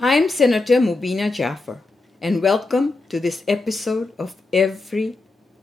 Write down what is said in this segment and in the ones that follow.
I'm Senator Mobina Jaffer, and welcome to this episode of Every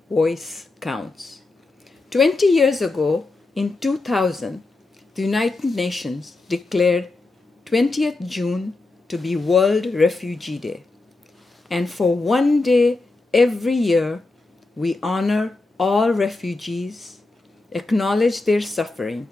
Voice Counts. 20 years ago, in 2000, the United Nations declared 20th June to be World Refugee Day. And for one day every year, we honor all refugees, acknowledge their suffering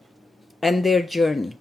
and their journey.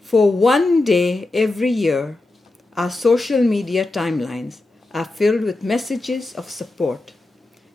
For one day every year, our social media timelines are filled with messages of support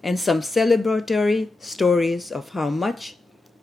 and some celebratory stories of how much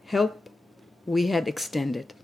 help we had extended.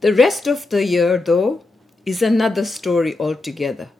The rest of the year, though, is another story altogether.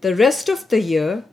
The rest of the year,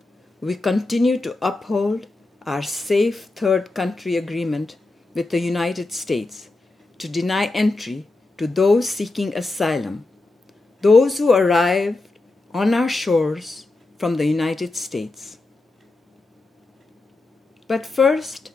we continue to uphold our safe third country agreement with the United States to deny entry to those seeking asylum, those who arrived on our shores from the United States. But first,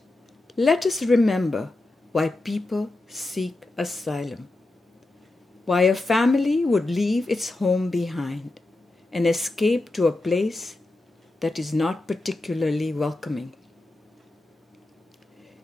let us remember why people seek asylum why a family would leave its home behind and escape to a place that is not particularly welcoming.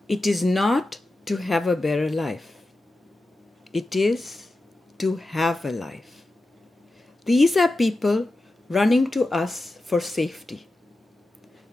It is not to have a better life, it is to have a life. These are people running to us for safety.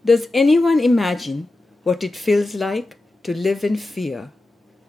Does anyone imagine what it feels like to live in fear,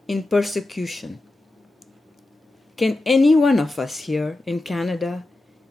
in persecution, can any one of us here in Canada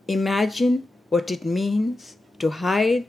imagine what it means to hide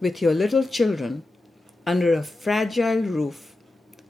with your little children under a fragile roof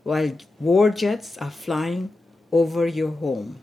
while war jets are flying over your home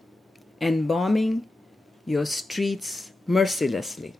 and bombing your streets mercilessly?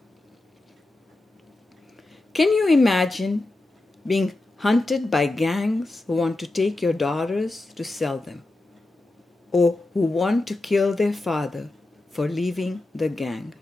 Can you imagine being hunted by gangs who want to take your daughters to sell them? or who want to kill their father for leaving the gang.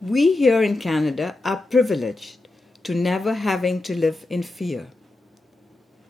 We here in Canada are privileged to never having to live in fear.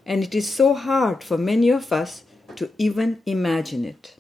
And it is so hard for many of us to even imagine it.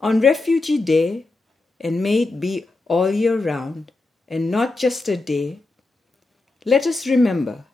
On Refugee Day, and may it be all year round and not just a day, let us remember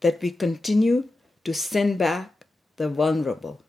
that we continue to send back the vulnerable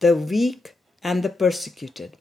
the weak, and the persecuted,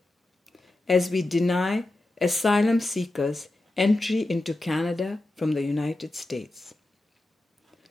as we deny asylum seekers entry into Canada from the United States.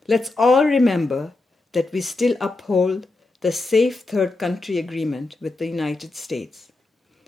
Let's all remember that we still uphold the Safe Third Country Agreement with the United States.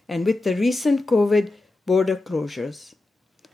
And with the recent COVID border closures,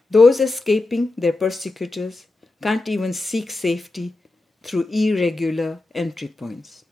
those escaping their persecutors can't even seek safety through irregular entry points.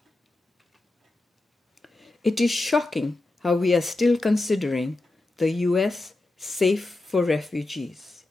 It is shocking how we are still considering the US safe for refugees,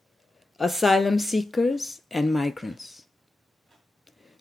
asylum seekers, and migrants.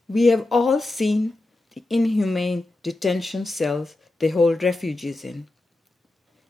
We have all seen the inhumane detention cells they hold refugees in,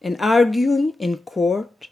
and arguing in court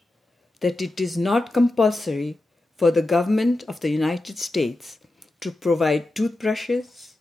that it is not compulsory for the government of the United States to provide toothbrushes,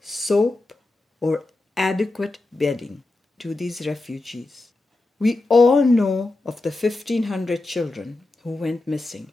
soap, or adequate bedding to these refugees. We all know of the 1,500 children who went missing,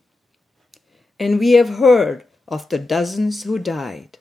and we have heard of the dozens who died.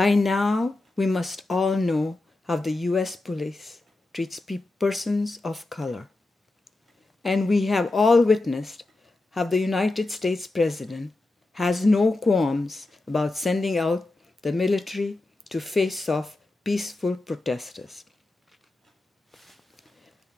By now, we must all know how the US police treats pe- persons of color. And we have all witnessed how the United States President has no qualms about sending out the military to face off peaceful protesters.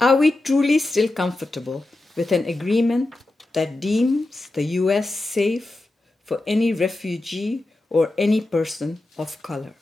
Are we truly still comfortable with an agreement that deems the US safe for any refugee or any person of color?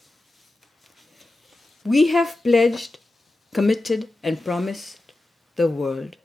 We have pledged, committed, and promised the world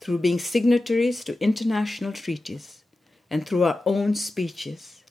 through being signatories to international treaties and through our own speeches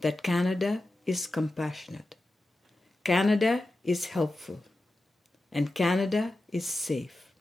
that Canada is compassionate Canada is helpful and Canada is safe.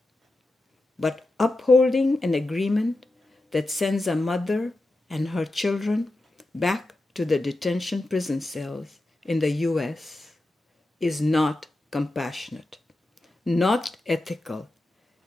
But upholding an agreement that sends a mother and her children back to the detention prison cells in the US is not compassionate, not ethical,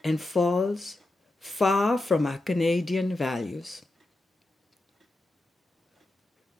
and falls far from our Canadian values.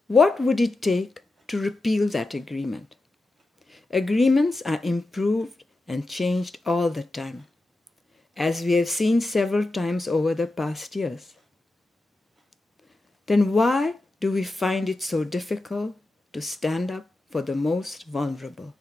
What would it take to repeal that agreement? Agreements are improved and changed all the time, as we have seen several times over the past years. Then why do we find it so difficult to stand up for the most vulnerable?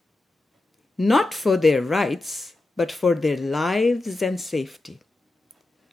Not for their rights, but for their lives and safety.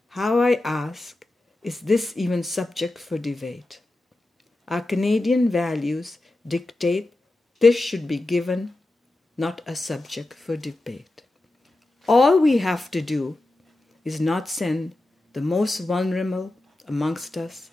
How, I ask, is this even subject for debate? Our Canadian values dictate this should be given, not a subject for debate. All we have to do is not send the most vulnerable amongst us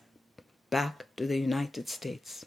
back to the United States.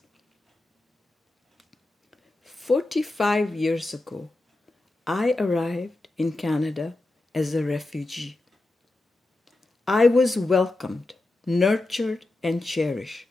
45 years ago, I arrived in Canada as a refugee. I was welcomed, nurtured, and cherished.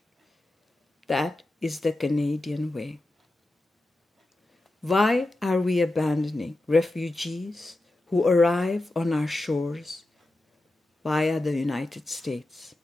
That is the Canadian way. Why are we abandoning refugees who arrive on our shores via the United States?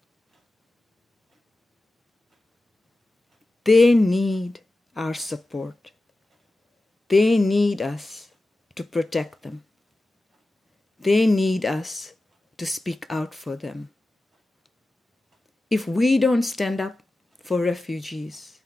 They need our support. They need us to protect them. They need us to speak out for them. If we don't stand up for refugees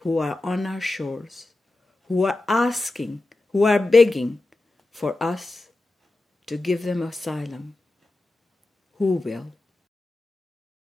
who are on our shores, who are asking, who are begging for us to give them asylum. Who will?